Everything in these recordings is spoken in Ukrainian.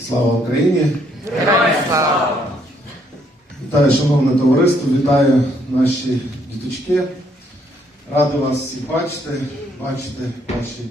Слава Україні! Героям слава! Вітаю, шановне товариство, вітаю наші діточки. Радий вас всіх бачити, бачити ваші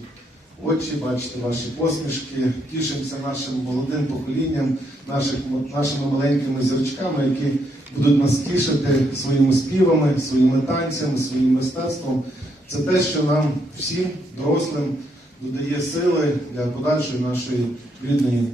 очі, бачити ваші посмішки. Тішимося нашим молодим поколінням, наших, нашими маленькими зірочками, які будуть нас тішити своїми співами, своїми танцями, своїм мистецтвом. Це те, що нам всім, дорослим, додає сили для подальшої нашої плідної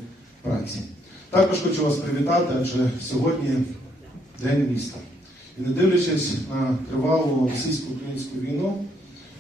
праці. Також хочу вас привітати, адже сьогодні День міста. І не дивлячись на тривалу російсько-українську війну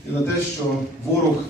і на те, що ворог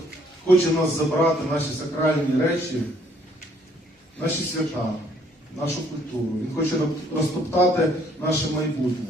хоче нас забрати наші сакральні речі, наші свята, нашу культуру, він хоче розтоптати наше майбутнє.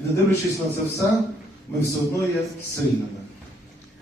І не дивлячись на це все, ми все одно є сильними.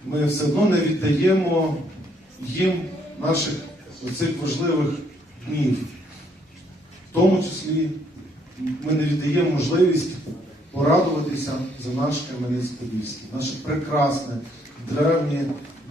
Ми все одно не віддаємо їм наших оцих важливих днів. В тому числі ми не віддаємо можливість порадуватися за наш Кам'янець-Подільський, наше прекрасне, древнє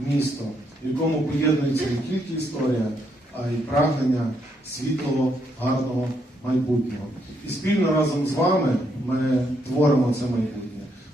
місто, в якому поєднується не тільки історія, а й прагнення світлого, гарного майбутнього. І спільно разом з вами ми творимо це майбутнє.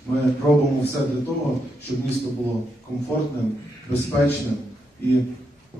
Ми робимо все для того, щоб місто було комфортним, безпечним і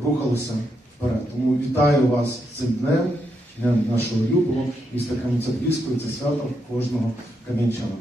рухалося Тому вітаю вас цим днем. Днем нашого любого міста Кам'янця-Подільського, це свято кожного кам'янчанина.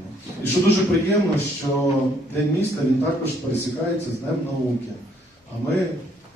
І що дуже приємно, що День міста він також пересікається з Днем науки. А ми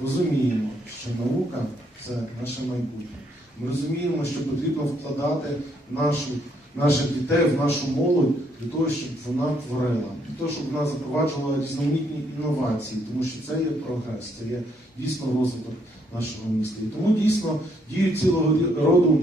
розуміємо, що наука це наше майбутнє. Ми розуміємо, що потрібно вкладати нашу, наших дітей в нашу молодь для того, щоб вона творила, для того, щоб вона запроваджувала різноманітні інновації, тому що це є прогрес, це є дійсно розвиток нашого міста. І тому дійсно діють цілого роду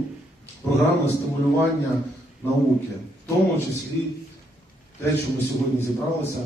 програми стимулювання науки, в тому числі те, що ми сьогодні зібралися,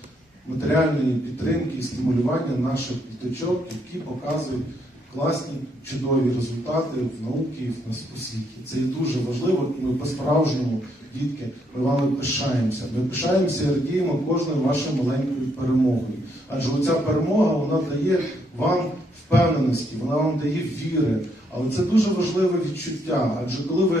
матеріальної підтримки і стимулювання наших діточок, які показують класні, чудові результати в науці і в нас у світі. Це є дуже важливо, і ми по-справжньому, дітки, ми вами пишаємося. Ми пишаємося і радіємо кожною вашою маленькою перемогою. Адже оця перемога вона дає вам впевненості, вона вам дає віри. Але це дуже важливе відчуття. Адже коли ви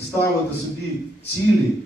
ставите собі цілі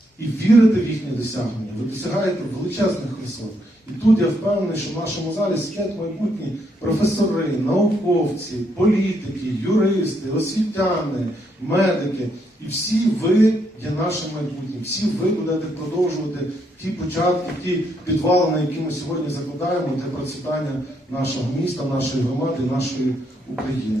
і вірите в їхнє досягнення, ви досягаєте величезних висот. І тут я впевнений, що в нашому залі сидять майбутні професори, науковці, політики, юристи, освітяни, медики. І всі ви є нашим майбутнім. Всі ви будете продовжувати ті початки, ті підвали, на які ми сьогодні закладаємо для процвітання нашого міста, нашої громади, нашої України.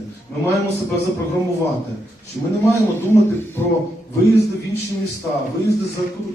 Ми маємо себе запрограмувати, що ми не маємо думати про виїзди в інші міста, виїзди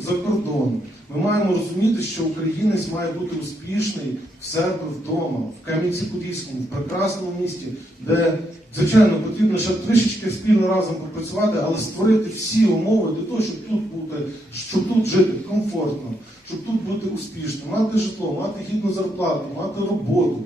за, кордон. Ми маємо розуміти, що українець має бути успішний в себе вдома, в Кам'янці-Подільському, в прекрасному місті, де, звичайно, потрібно ще трішечки спільно разом попрацювати, але створити всі умови для того, щоб тут бути, щоб тут жити комфортно, щоб тут бути успішним, мати житло, мати гідну зарплату, мати роботу.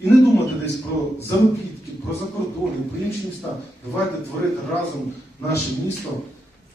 І не думати десь про заробітки, про закордони, про інші міста. Давайте творити разом наше місто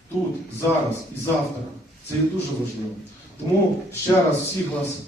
тут, зараз і завтра. Це є дуже важливо. Тому ще раз всіх вас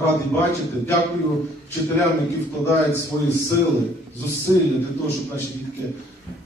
радий бачити. Дякую вчителям, які вкладають свої сили, зусилля для того, щоб наші дітки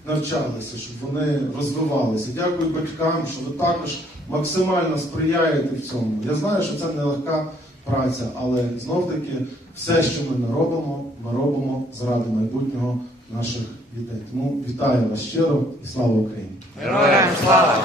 навчалися, щоб вони розвивалися. Дякую батькам, що ви також максимально сприяєте в цьому. Я знаю, що це нелегка праця, але знов таки все, що ми не робимо, ми робимо заради майбутнього наших дітей. Тому вітаю вас щиро і слава Україні! Героям слава!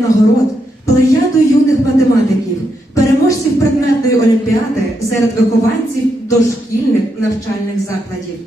Нагород плеяду юних математиків, переможців предметної олімпіади серед вихованців дошкільних навчальних закладів.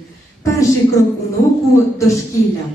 Перший крок у науку дошкілля.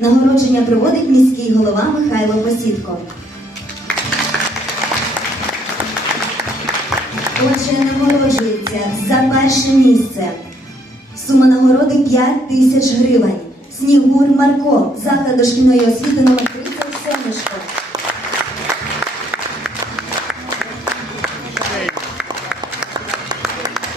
Нагородження проводить міський голова Михайло Посідко. Отже, нагороджується за перше місце. Сума нагороди 5 тисяч гривень. Снігур Марко, заклад дошкільної освіти номер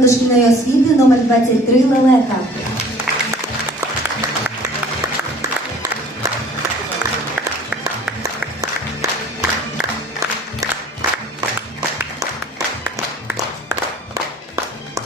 дошкільної освіти номер 23 Лелека.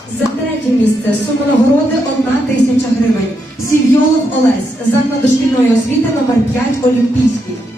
За третє місце сума нагороди 1 тисяча гривень. Сівйолов Олесь, заклад дошкільної освіти номер 5 Олімпійський.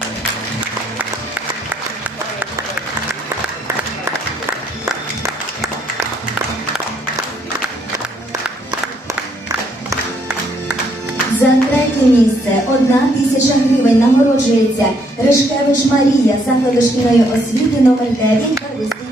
Тисяча гривень нагороджується Ришкевич Марія, закладу шкільної освіти номер 9 Барвистий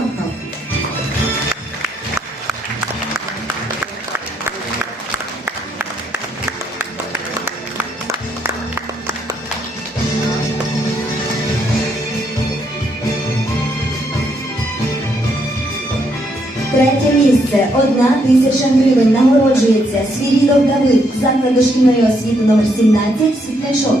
Третє місце. Одна тисяча гривень. Нагороджується Свірідов Давид, заклад дошкільної освіти номер 17 Світляшок.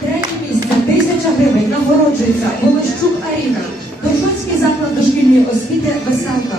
Третє місце. Тисяча гривень. Нагороджується Волощук Аріна, Дошоцький заклад дошкільної освіти Веселка.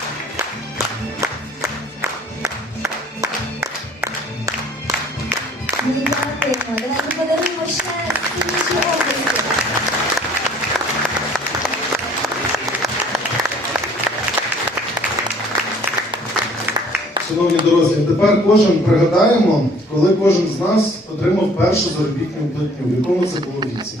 Першу заробітну платню, в якому це було віці.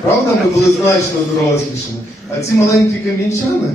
Правда, ми були значно дорослішими. А ці маленькі камінчани,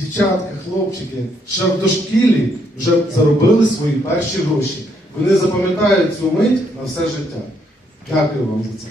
дівчатка, хлопчики, ще в дошкілі вже заробили свої перші гроші. Вони запам'ятають цю мить на все життя. Дякую вам за це.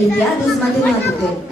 Інтернет-олімпіади з математики.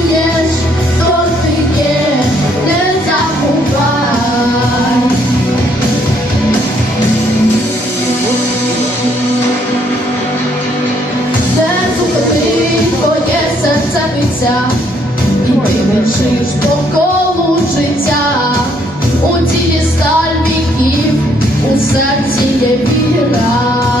Сіє віра.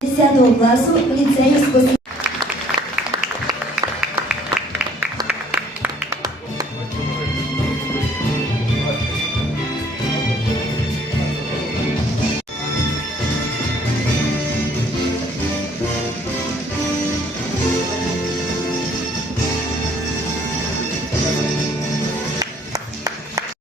Десятого класу ліцею спосіб.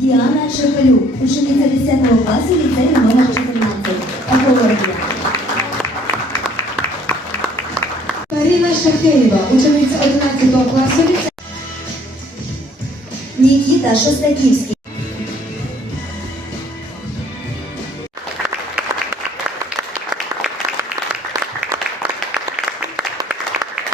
Діана Шепелюк, учениця 10 класу ліцею номер 14. Екологія. Маріна Шахеєва, учениця 11 класу ліцею. Нікіта Шостаківський.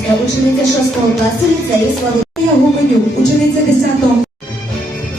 Лія учениця 6 класу ліцею Славу. Я Гуменюк, учениця 10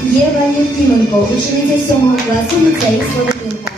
Єва Євтіменко, учениця 7 класу ліцею Славутинка.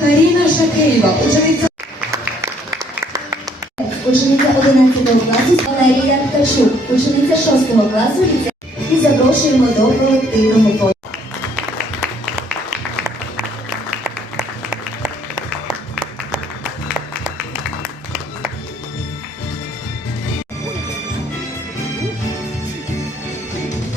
Каріна Шахеєва, учениця Учениця 11 класу Валерія Ткачук, учениця 6 класу ліцею. І запрошуємо до колективного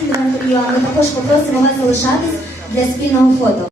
фото. Іван Івановна, також попросимо вас залишатись для спільного фото.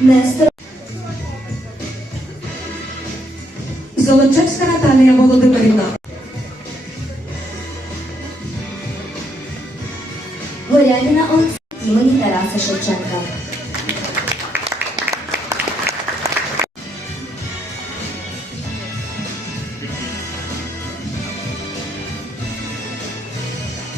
Нестор Золочевська Наталія Володимирівна. Горянина Олексій імені Тараса Шевченка.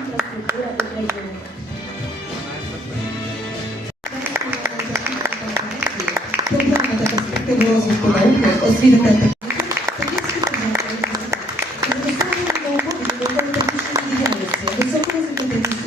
Інфраструктура України. Програма та перспективи розвитку науки, освіти та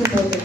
високорезультативні роботи.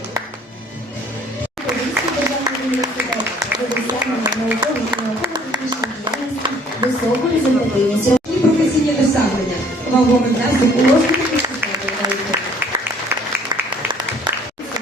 Подільський державний університет за досягнення наукової та науково-технічної діяльності, високу результативність. І професійні досягнення. Вагомий внесок у розвиток інституту науки.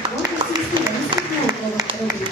Конкурсів студентських наукових робіт.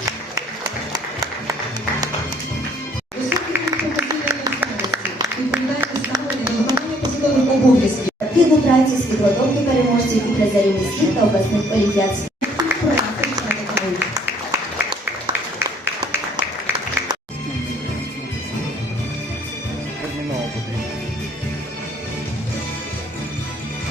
Високий рівень професійної досягненості. Відповідальне ставлення на виконання посадових обов'язків. Активну працю з підготовки переможців і призерів міських та обласних олімпіад.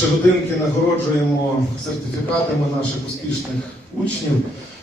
Ми вже більше годинки нагороджуємо сертифікатами наших успішних учнів.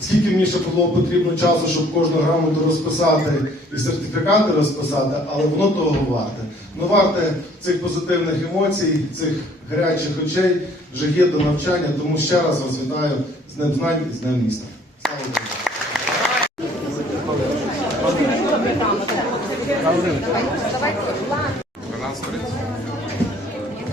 Скільки мені ще було потрібно часу, щоб кожну грамоту розписати і сертифікати розписати, але воно того варте. Ну варте цих позитивних емоцій, цих гарячих очей вже є до навчання, тому ще раз вас вітаю з Днем знань і з Днем міста. Слава Україні!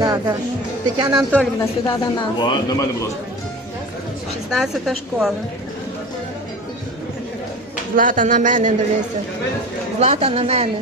Да, да. Тетяна Анатольевна, сюди до нас. Увага, До мене, будь ласка. 16 школа. Злата на мене дивися. Злата на мене.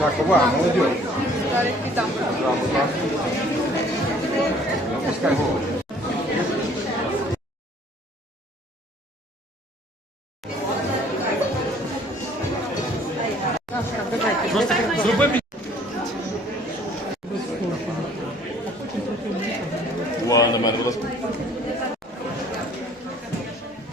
Так, увага, молодежь. Dank u wel.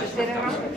Чотири рамки.